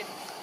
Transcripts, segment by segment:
didn't.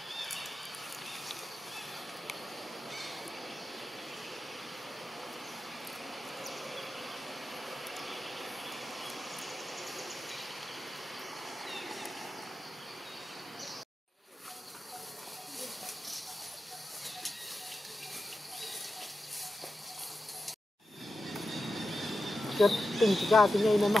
chất từng chỉ ra tiếng ngay nó mà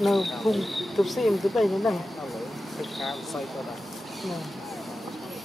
nó hùng tập xem thứ đây nó này. Ờ,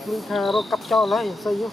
Mình thà rồi cặp cho lấy xây vô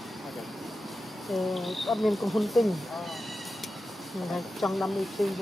ăn miền cũng hôn tình trong năm mươi sinh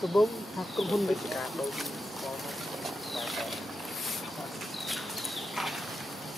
từ bố thà cũng hôn được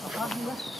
Hãy subscribe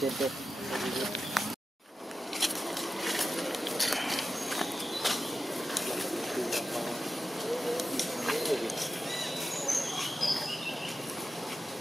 trên trên trên Hãy subscribe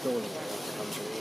cho kênh Ghiền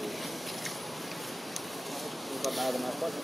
Mì Gõ Để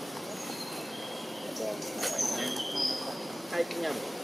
không bỏ lỡ những video hấp dẫn